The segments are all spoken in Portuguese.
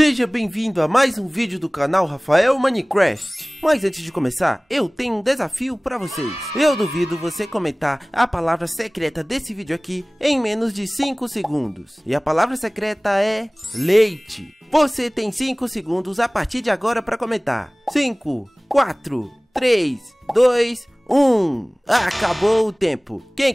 Seja bem-vindo a mais um vídeo do canal Rafael Minecraft. Mas antes de começar, eu tenho um desafio para vocês. Eu duvido você comentar a palavra secreta desse vídeo aqui em menos de 5 segundos. E a palavra secreta é leite. Você tem 5 segundos a partir de agora para comentar. 5, 4, 3, 2, 1. Acabou o tempo. Quem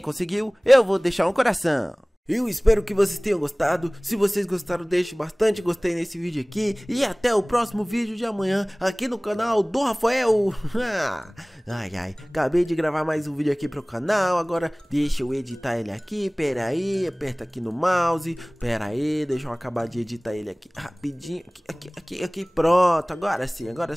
conseguiu, eu vou deixar um coração. Eu espero que vocês tenham gostado. Se vocês gostaram, deixe bastante gostei nesse vídeo aqui. E até o próximo vídeo de amanhã aqui no canal do Rafael. ai, ai, acabei de gravar mais um vídeo aqui pro canal. Agora deixa eu editar ele aqui. Pera aí, aperta aqui no mouse. Pera aí, deixa eu acabar de editar ele aqui rapidinho. Aqui, aqui, aqui, aqui. pronto. Agora sim, agora é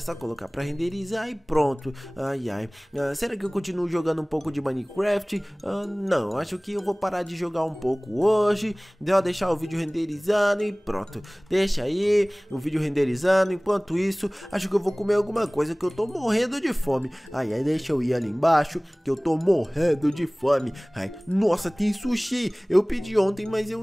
só colocar pra renderizar e pronto. Ai, ai. Ah, será que eu continuo jogando um pouco de Minecraft? Ah, não, acho que eu vou parar de jogar um pouco hoje. Deu deixar o vídeo renderizando e pronto. Deixa aí o vídeo renderizando. Enquanto isso, acho que eu vou comer alguma coisa que eu tô morrendo de fome. Ai, deixa eu ir ali embaixo que eu tô morrendo de fome. Ai, nossa, tem sushi. Eu pedi ontem, mas eu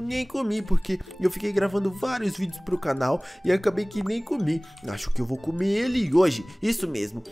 nem comi porque eu fiquei gravando vários vídeos pro canal e acabei que nem comi. Acho que eu vou comer ele hoje. Isso mesmo.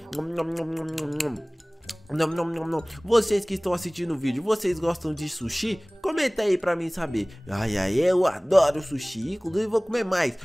Vocês que estão assistindo o vídeo, vocês gostam de sushi? Comenta aí pra mim saber. Ai, ai, eu adoro sushi, inclusive vou comer mais.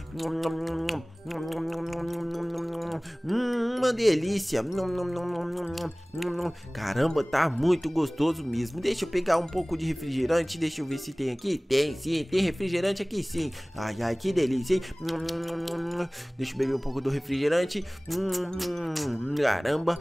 Hum, uma delícia. Caramba, tá muito gostoso mesmo. Deixa eu pegar um pouco de refrigerante. Deixa eu ver se tem aqui. Tem sim, tem refrigerante aqui sim. Ai, ai, que delícia, hein? Deixa eu beber um pouco do refrigerante. Caramba.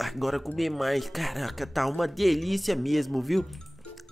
Agora comer mais. Caraca, tá uma delícia mesmo, viu?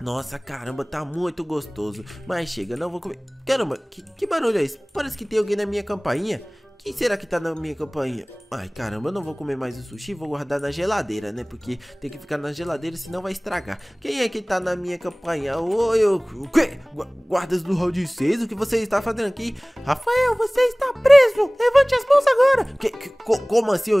Nossa, caramba, tá muito gostoso. Mas chega, não vou comer. Caramba, que, que barulho é esse? Parece que tem alguém na minha campainha. Quem será que tá na minha campainha? Ai, caramba, eu não vou comer mais o sushi, vou guardar na geladeira, né? Porque tem que ficar na geladeira, senão vai estragar. Quem é que tá na minha campainha? Oi, o quê? Guardas do round 6, o que você está fazendo aqui? Rafael, você está preso! Levante as mãos agora! Que, que, co, como assim eu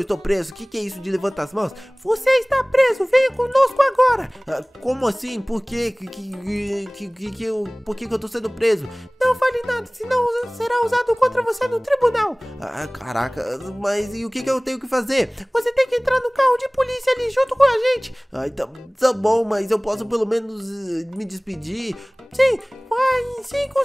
estou preso? O que, que é isso de levantar as mãos? Você está preso, venha conosco agora! Ah, como assim? Por quê? Que, que, que, que, que eu, por que, que eu tô sendo preso? Não fale nada, senão será usado contra você no tribunal. Ah, ah, caraca, mas e o que, que eu tenho que fazer? Você tem que entrar no carro de polícia ali junto com a gente. Ai, tá, tá bom, mas eu posso pelo menos uh, me despedir. Sim, vai em 5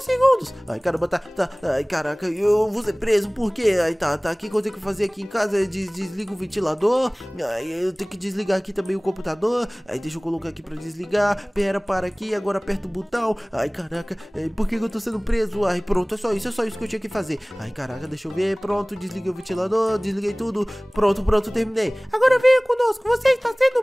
segundos. Ai, caramba, tá, tá. Ai, caraca, eu vou ser preso, por quê? Ai, tá, tá. O que eu tenho que fazer aqui em casa? Des desliga o ventilador. Ai, eu tenho que desligar aqui também o computador. Aí, deixa eu colocar aqui pra desligar. Pera, para aqui, agora aperta o botão. Ai, caraca, por que eu tô sendo preso? Ai, pronto, é só isso, é só isso que eu tinha que fazer. Ai, caraca, deixa eu ver, pronto, desliguei o ventilador, desliguei tudo, pronto, pronto, terminei. Agora venha conosco, você está sendo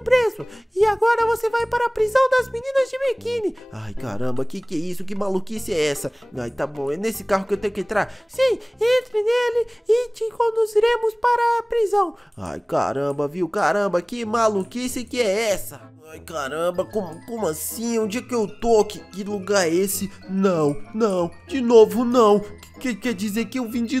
preso. E agora você vai para a prisão das meninas de biquíni. Ai, caramba, que que é isso? Que maluquice é essa? Ai, tá bom, é nesse carro que eu tenho que entrar? Sim, entre nele e te conduziremos para a prisão. Ai, caramba, viu? Caramba, que maluquice que é essa? Ai, caramba, como, como assim? Onde é que eu tô? Que, que lugar é esse? Não, não, de novo não. Que quer dizer que eu vim de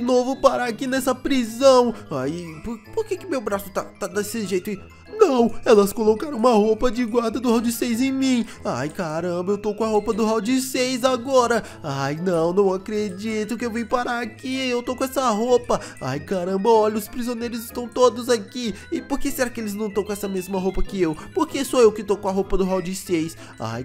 novo parar aqui nessa prisão? Aí, por, por que que meu braço tá, tá desse jeito? Não, elas colocaram uma roupa de guarda do round 6 em mim. Ai, caramba, eu tô com a roupa do round 6 agora. Ai, não, não acredito que eu vim parar aqui. Eu tô com essa roupa. Ai, caramba, olha, os prisioneiros estão todos aqui. E por que será que eles não estão com essa mesma roupa que eu? Por que sou eu que tô com a roupa do round 6? Ai,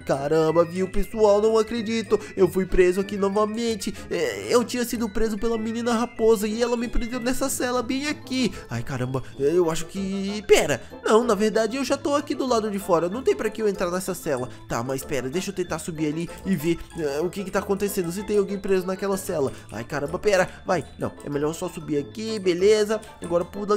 caramba, viu, pessoal? Não acredito. Eu fui preso aqui novamente. É, eu tinha sido preso pela menina raposa e ela me prendeu nessa cela bem aqui. Ai, caramba, eu acho que... Pera, não. Na verdade eu já tô aqui do lado de fora, não tem pra que eu entrar nessa cela. Tá, mas espera, deixa eu tentar subir ali e ver uh, o que que tá acontecendo, se tem alguém preso naquela cela. Ai, caramba, pera, vai. Não, é melhor só subir aqui, beleza. Agora pula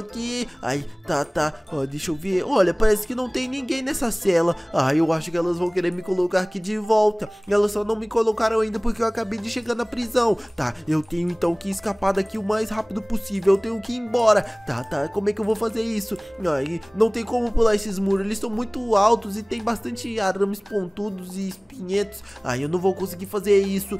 aqui. Ai, tá, tá. Ó, deixa eu ver. Olha, parece que não tem ninguém nessa cela. Ai, eu acho que elas vão querer me colocar aqui de volta. Elas só não me colocaram ainda porque eu acabei de chegar na prisão. Tá, eu tenho então que escapar daqui o mais rápido possível. Eu tenho que ir embora. Tá, tá, como é que eu vou fazer isso? Ai, não tem como pular esses muros, eles são muito altos e tem bastante arames pontudos e espinhetos. Ai, eu não vou conseguir fazer isso.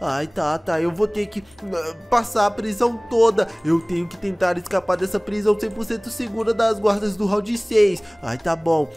Ai, tá, tá, eu vou ter que uh, passar a prisão toda. Eu tenho que tentar escapar dessa prisão 100% segura das guardas do round 6. Ai, tá bom.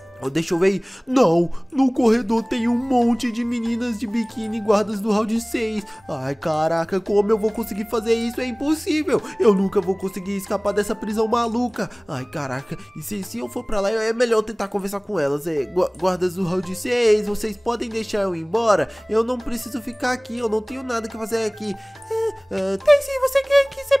Deixa eu ver aí. Não, no corredor tem um monte de meninas de biquíni guardas do round 6. Ai, caraca, como eu vou conseguir fazer isso? É impossível. Eu nunca vou conseguir escapar dessa prisão maluca. Ai, caraca. E se, se eu for pra lá, é melhor tentar conversar com elas. É, guardas do round 6, vocês podem deixar eu ir embora? Eu não preciso ficar aqui, eu não tenho nada que fazer aqui. É, é, tem sim, você quer ser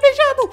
beijado.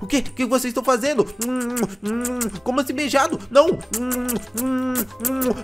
O que? Que vocês estão fazendo? como assim beijado. Não.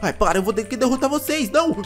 Ai, para, eu vou ter que derrotar vocês. Não.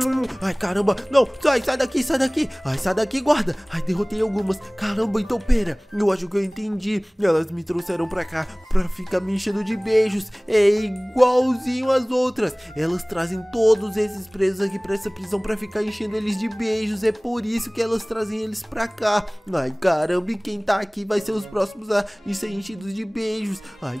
Ai, caramba. Não, sai, sai daqui, sai daqui. Ai, sai daqui, guarda. Ai, derrotei algumas. Caramba, então pera. Eu acho que eu entendi. Elas me trouxeram pra cá pra ficar me enchendo de beijos. É igualzinho as outras. Elas trazem todos esses presos aqui pra essa prisão pra ficar enchendo eles de beijos. É por isso que elas trazem eles pra cá. Ai, caramba, e quem tá aqui vai ser os próximos a ser enchidos de beijos. Ai,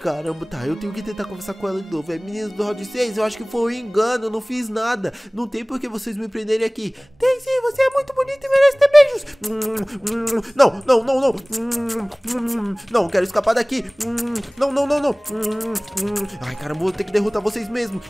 caramba, Tá, eu tenho que tentar conversar com ela de novo. É, meninas do Round 6, eu acho que foi um engano, eu não fiz nada. Não tem por que vocês me prenderem aqui. Tem sim, você é muito bonita e merece ter beijos. Não, não, não, não. Não, quero escapar daqui. não, não, não, não. ai, caramba, vou ter que derrotar vocês mesmo.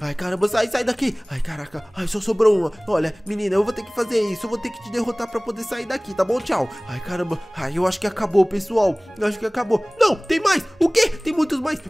ai, caramba, sai, sai daqui. Ai, caraca. Ai, só sobrou uma. Olha, menina, eu vou ter que fazer isso. Eu vou ter que te derrotar pra poder sair daqui, tá bom? Tchau. Ai, caramba. Ai, eu acho que acabou, pessoal. Eu acho que acabou. Não, tem mais. O quê? Tem muitos mais.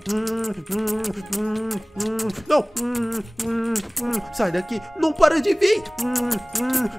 Não. Sai daqui. Não para de vir.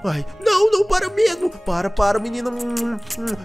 Ai, não, não para mesmo. Para, para, menina.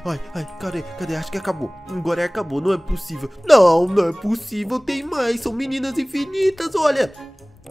Ai, ai, cadê? Cadê? Acho que acabou. Agora acabou. Não é possível. Não, não é possível. Tem mais. São meninas infinitas. Olha.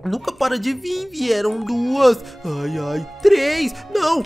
Nunca para de vir, vieram duas. Ai, ai, três. Não.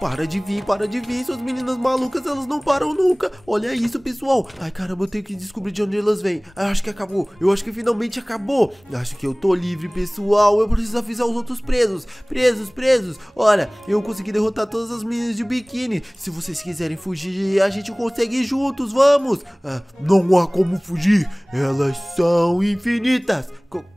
Para de vir, para de vir. Suas meninas malucas, elas não param nunca. Olha isso, pessoal. Ai, caramba, eu tenho que descobrir de onde elas vêm. Eu acho que acabou. Eu acho que finalmente acabou. Acho que eu tô livre, pessoal. Eu preciso avisar os outros presos. Presos, presos. Olha, eu consegui derrotar todas as meninas de biquíni. Se vocês quiserem fugir, a gente consegue juntos. Vamos. Ah, não há como fugir. Elas são são infinitas. C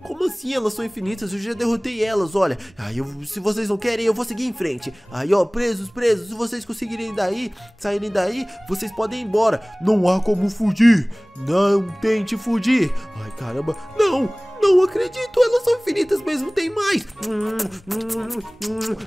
como assim elas são infinitas? Eu já derrotei elas, olha. Aí, eu, se vocês não querem, eu vou seguir em frente. Aí, ó, presos, presos, se vocês conseguirem daí, saírem daí, vocês podem ir embora. Não há como fugir. Não tente fugir. Ai, caramba. Não, não acredito, elas são infinitas mesmo, tem mais.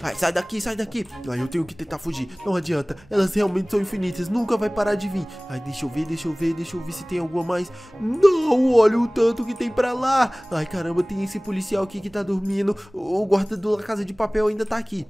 Ai, sai daqui, sai daqui. Ai, eu tenho que tentar fugir. Não adianta, elas realmente são infinitas, nunca vai parar de vir. Ai, deixa eu ver, deixa eu ver, deixa eu ver se tem alguma mais. Não, olha o tanto que tem pra lá. Ai, caramba, tem esse policial aqui que tá dormindo. O guarda da casa de papel ainda tá aqui.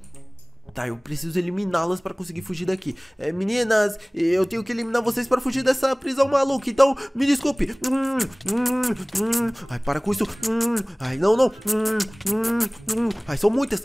Tá, eu preciso eliminá-las para conseguir fugir daqui. É, meninas, eu tenho que eliminar vocês para fugir dessa prisão maluca. Então, me desculpe. Hum, hum, hum. Ai, para com isso. Hum, ai, não, não. Hum, hum, hum. Ai, são muitas.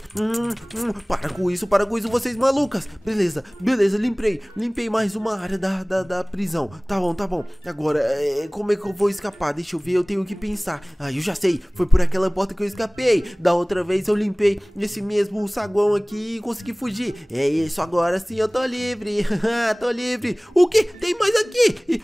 Para com isso, para com isso, vocês malucas. Beleza, beleza, limpei. Limpei mais uma área da, da, da prisão. Tá bom, tá bom. Agora, é, como é que eu vou escapar? Deixa eu ver, eu tenho que pensar. Ah, eu já sei. Foi por aquela porta que eu escapei. Da outra vez eu limpei esse mesmo saguão aqui e consegui consegui fugir. É isso, agora sim eu tô livre. tô livre. O que? Tem mais aqui.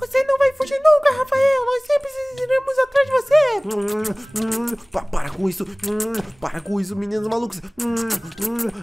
Você não vai fugir nunca, Rafael. Nós sempre iremos atrás de você. Pa para com isso. para com isso, meninas malucas.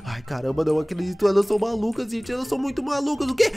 Ai, caramba, não acredito. Elas são malucas, gente. Elas são muito malucas. O quê?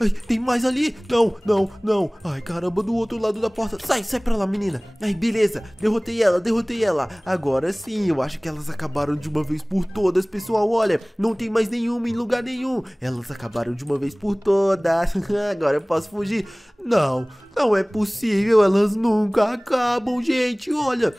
Ai, tem mais ali. Não, não, não. Ai, caramba, do outro lado da porta. Sai, sai pra lá, menina. Ai, beleza. Derrotei ela, derrotei ela. Agora sim, eu acho que elas acabaram de uma vez por todas, pessoal. Olha, não tem mais nenhuma em lugar nenhum. Elas acabaram de uma vez por todas. Agora eu posso fugir. Não, não é possível. Elas nunca acabam, gente. Olha,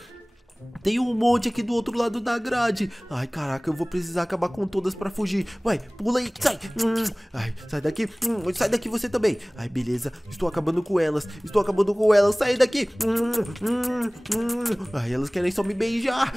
tem um monte aqui do outro lado da grade. Ai, caraca, eu vou precisar acabar com todas pra fugir. Vai, pula aí, sai. Ai, sai daqui. Sai daqui você também. Ai, beleza. Estou acabando com elas. Estou acabando com elas. Sai daqui. Ai, elas querem só me beijar.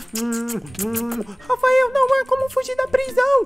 Rafael, não há como fugir da prisão.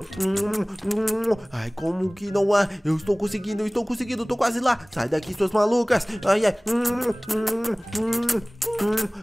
ai, como que não há? Eu estou conseguindo, eu estou conseguindo. Estou quase lá. Sai daqui, suas malucas. Ai, ai.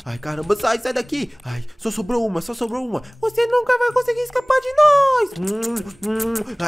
Ai, caramba, sai, sai daqui. Ai, só sobrou uma, só sobrou uma. Você nunca vai conseguir escapar de nós.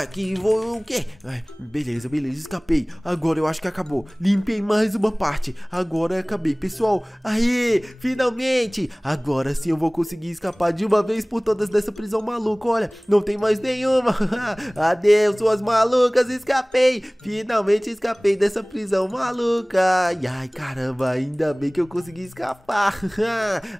Aqui vou o quê? Ai, beleza, beleza, escapei. Agora eu acho que acabou. Limpei mais uma parte. Agora acabei, pessoal. Aí, finalmente. Agora sim eu vou conseguir escapar de uma vez por todas dessa prisão maluca. Olha, não tem mais nenhuma. Adeus, suas malucas, escapei. Finalmente escapei dessa prisão maluca. Ai, caramba, ainda bem que eu consegui escapar.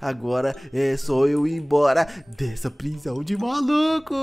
Agora é é só eu ir embora dessa prisão de maluco.